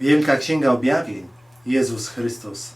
Wielka Księga Objawień, Jezus Chrystus.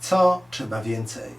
Co trzeba więcej?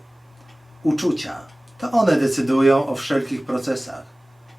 Uczucia. To one decydują o wszelkich procesach.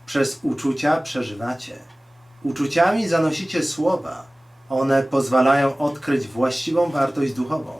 Przez uczucia przeżywacie. Uczuciami zanosicie słowa. One pozwalają odkryć właściwą wartość duchową.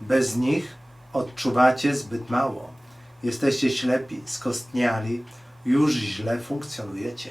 Bez nich odczuwacie zbyt mało. Jesteście ślepi, skostniali, już źle funkcjonujecie.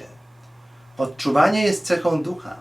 Odczuwanie jest cechą ducha,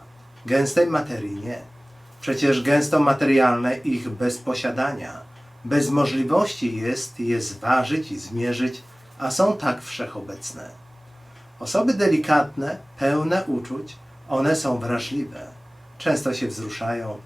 gęstej materii nie. Przecież gęsto materialne ich bez posiadania, bez możliwości jest je zważyć i zmierzyć, a są tak wszechobecne. Osoby delikatne, pełne uczuć, one są wrażliwe, często się wzruszają.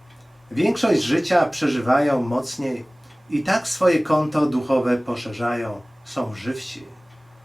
Większość życia przeżywają mocniej i tak swoje konto duchowe poszerzają, są żywsi,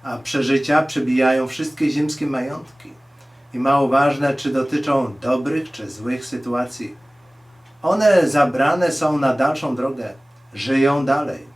a przeżycia przebijają wszystkie ziemskie majątki. I mało ważne, czy dotyczą dobrych czy złych sytuacji. One zabrane są na dalszą drogę, żyją dalej,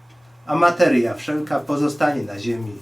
a materia wszelka pozostanie na ziemi.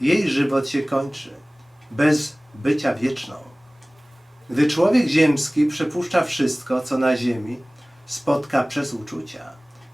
Jej żywot się kończy, bez bycia wieczną. Gdy człowiek ziemski przepuszcza wszystko, co na ziemi, spotka przez uczucia.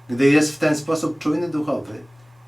Gdy jest w ten sposób czujny duchowy,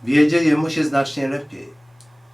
wiedzie jemu się znacznie lepiej.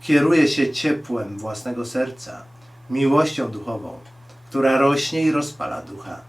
Kieruje się ciepłem własnego serca, miłością duchową, która rośnie i rozpala ducha.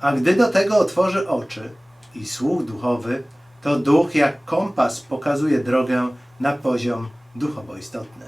A gdy do tego otworzy oczy i słuch duchowy, to duch jak kompas pokazuje drogę na poziom duchowo istotny.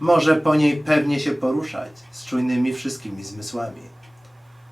Może po niej pewnie się poruszać z czujnymi wszystkimi zmysłami.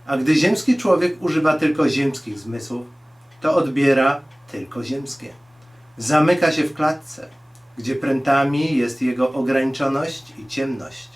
A gdy ziemski człowiek używa tylko ziemskich zmysłów, to odbiera tylko ziemskie. Zamyka się w klatce, gdzie prętami jest jego ograniczoność i ciemność.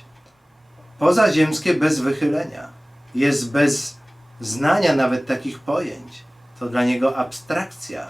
Pozaziemskie bez wychylenia, jest bez znania nawet takich pojęć. To dla niego abstrakcja.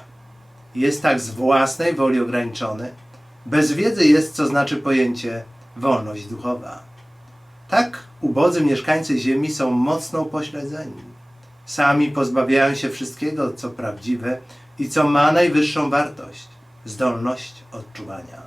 Jest tak z własnej woli ograniczony. Bez wiedzy jest, co znaczy pojęcie wolność duchowa. Tak ubodzy mieszkańcy ziemi są mocno upośledzeni. Sami pozbawiają się wszystkiego, co prawdziwe i co ma najwyższą wartość zdolność odczuwania,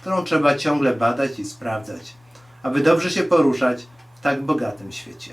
którą trzeba ciągle badać i sprawdzać, aby dobrze się poruszać w tak bogatym świecie.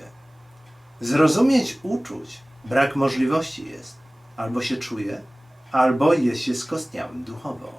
Zrozumieć uczuć brak możliwości jest. Albo się czuje, albo jest się skostniałym duchowo.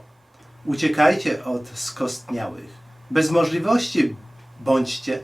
Uciekajcie od skostniałych. Bez możliwości bądźcie,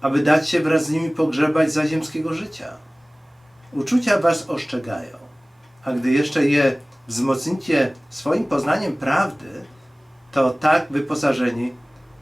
aby dać się wraz z nimi pogrzebać za ziemskiego życia. Uczucia was oszczegają, a gdy jeszcze je wzmocnicie swoim poznaniem prawdy, to tak wyposażeni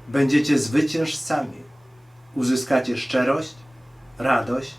będziecie zwyciężcami. Uzyskacie szczerość, radość,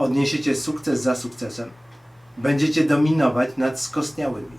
odniesiecie sukces za sukcesem, będziecie dominować nad skostniałymi,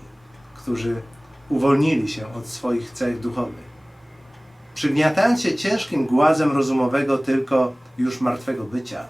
którzy uwolnili się od swoich cech duchowych. Przygniatając się ciężkim głazem rozumowego tylko już martwego bycia,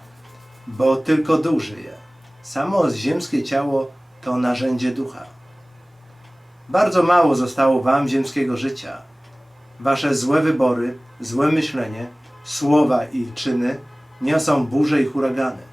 bo tylko duch żyje. Samo ziemskie ciało to narzędzie ducha. Bardzo mało zostało wam ziemskiego życia. Wasze złe wybory, złe myślenie, słowa i czyny niosą burze i huragany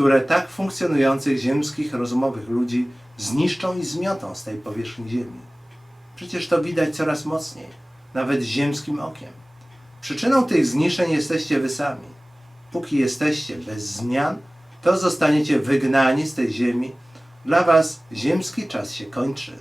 które tak funkcjonujących ziemskich, rozumowych ludzi zniszczą i zmiotą z tej powierzchni ziemi. Przecież to widać coraz mocniej, nawet ziemskim okiem. Przyczyną tych zniszczeń jesteście wy sami. Póki jesteście bez zmian, to zostaniecie wygnani z tej ziemi. Dla was ziemski czas się kończy.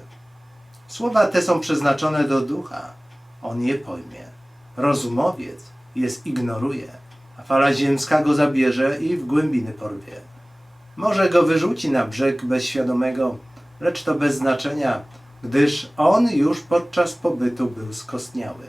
Słowa te są przeznaczone do ducha. On je pojmie. Rozumowiec je zignoruje a fala ziemska go zabierze i w głębiny porwie. Może go wyrzuci na brzeg bezświadomego, lecz to bez znaczenia, gdyż on już podczas pobytu był skostniały.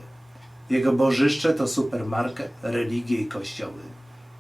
Jego bożyszcze to supermarket, religie i kościoły.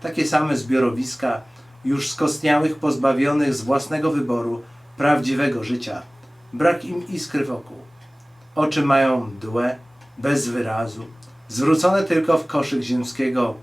Takie same zbiorowiska już skostniałych, pozbawionych z własnego wyboru prawdziwego życia. Brak im iskry wokół. Oczy mają mdłe, bez wyrazu, zwrócone tylko w koszyk ziemskiego,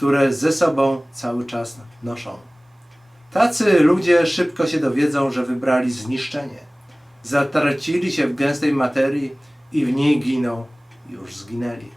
które ze sobą cały czas noszą. Tacy ludzie szybko się dowiedzą, że wybrali zniszczenie. Zatracili się w gęstej materii i w niej giną, już zginęli.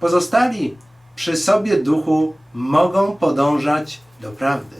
Pozostali przy sobie duchu mogą podążać do prawdy.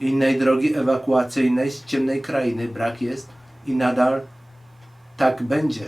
Innej drogi ewakuacyjnej z ciemnej krainy brak jest i nadal tak będzie.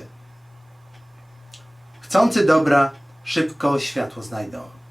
Chcący dobra szybko światło znajdą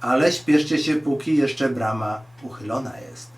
ale śpieszcie się, póki jeszcze brama uchylona jest.